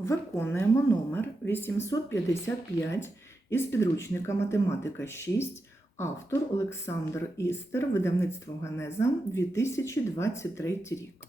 Виконуємо номер 855 із підручника Математика 6, автор Олександр Істер, видавництво Генеза 2023 рік.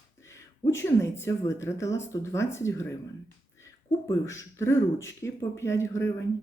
Учениця витратила 120 гривень, купивши три ручки по 5 гривень,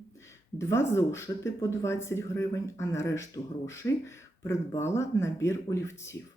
два зошити по 20 гривень, а на решту грошей придбала набір олівців.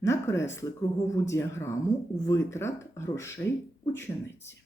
Накресли кругову діаграму витрат грошей учениці.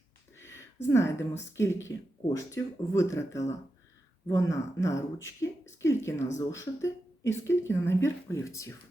Знайдемо, скільки коштів витратила вона на ручки, скільки на зошити і скільки на набір олівців.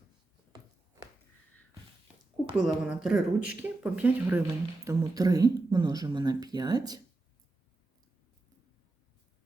Купила вона три ручки по 5 гривень, тому 3 множимо на 5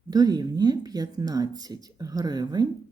дорівнює 15 гривень.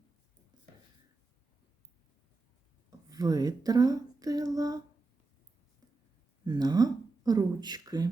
Витратила на ручки.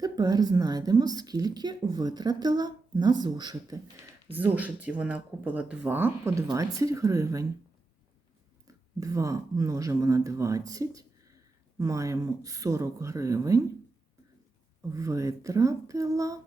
Тепер знайдемо, скільки витратила на зошити. Зошиті вона купила 2 по 20 гривень. 2 множимо на 20, маємо 40 гривень. Витратила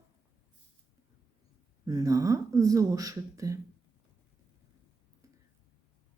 на зошити.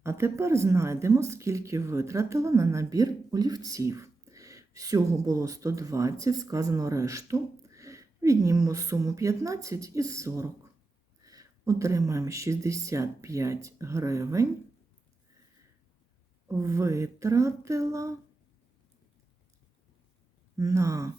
А тепер знайдемо, скільки витратила на набір олівців. Всього було 120, сказано решту. Віднімемо суму 15 із 40. Отримаємо 65 гривень. Витратила на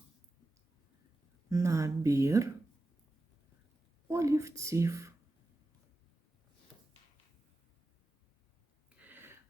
набір олівців.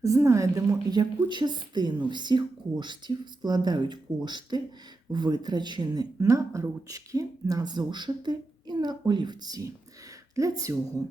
Знайдемо, яку частину всіх коштів складають кошти, витрачені на ручки, на зошити і на олівці. Для цього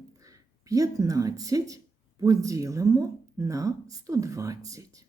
15 поділимо на 120.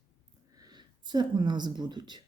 Це у нас будуть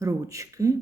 ручки.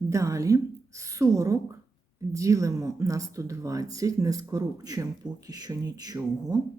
Далі 40 ділимо на 120, не скорочуємо поки що нічого.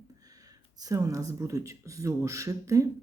Це у нас будуть зошити.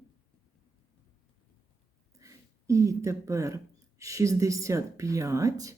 І тепер 65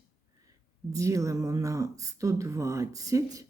ділимо на 120.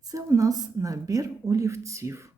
Це у нас набір олівців.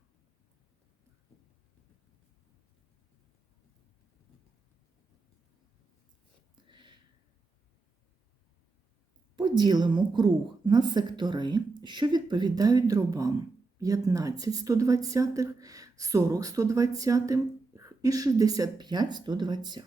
Поділимо круг на сектори, що відповідають дробам 15 120, 40 120 і 65 120.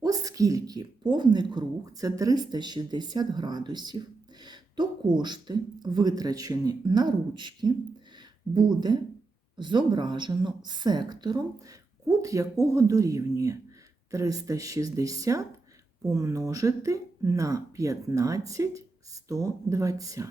Оскільки повний круг це 360 градусів, то кошти, витрачені на ручки, буде зображено сектором, кут якого дорівнює 360 помножити на 15 120.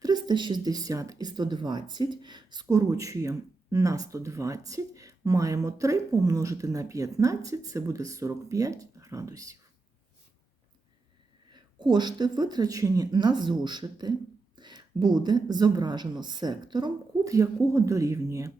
360 і 120 скорочуємо на 120, маємо 3 помножити на 15, це буде 45 градусів. Кошти, витрачені на зошити, буде зображено сектором, кут якого дорівнює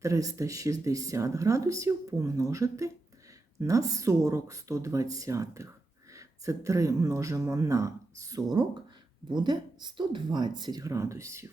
360 градусів помножити на 40 120. Це 3 множимо на 40, буде 120 градусів.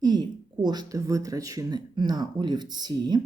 І кошти, витрачені на олівці,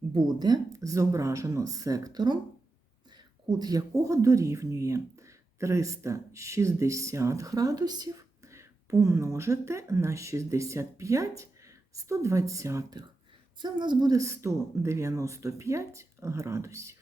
буде зображено сектором, кут якого дорівнює 360 градусів помножити на 65 120. Це в нас буде 195 градусів.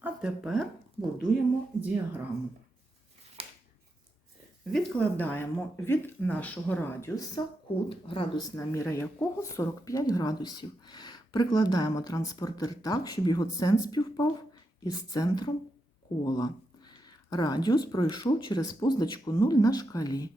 А тепер будуємо діаграму. Відкладаємо від нашого радіуса кут, градусна міра якого 45 градусів. Прикладаємо транспортер так, щоб його центр співпав із центром кола. Радіус пройшов через позначку 0 на шкалі.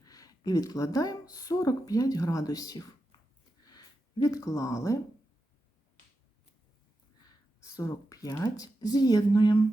І відкладаємо 45 градусів. Відклали 45, з'єднуємо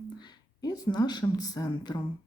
із нашим центром.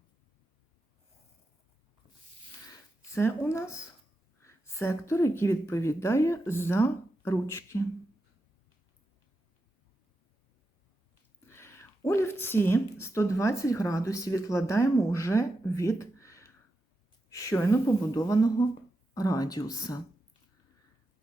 Це у нас сектор, який відповідає за ручки. Олівці 120 градусів відкладаємо вже від щойно побудованого радіуса.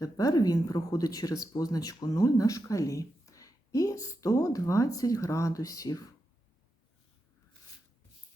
Тепер він проходить через позначку 0 на шкалі. І 120 градусів.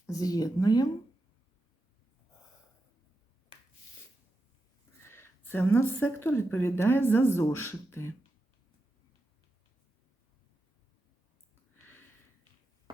З'єднуємо. Це в нас сектор відповідає за зошити.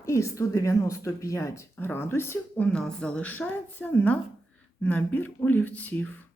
І 195 градусів у нас залишається на набір олівців.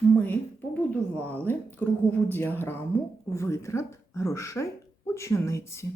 Ми побудували кругову діаграму витрат грошей учениці.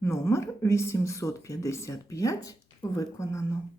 Номер 855 виконано.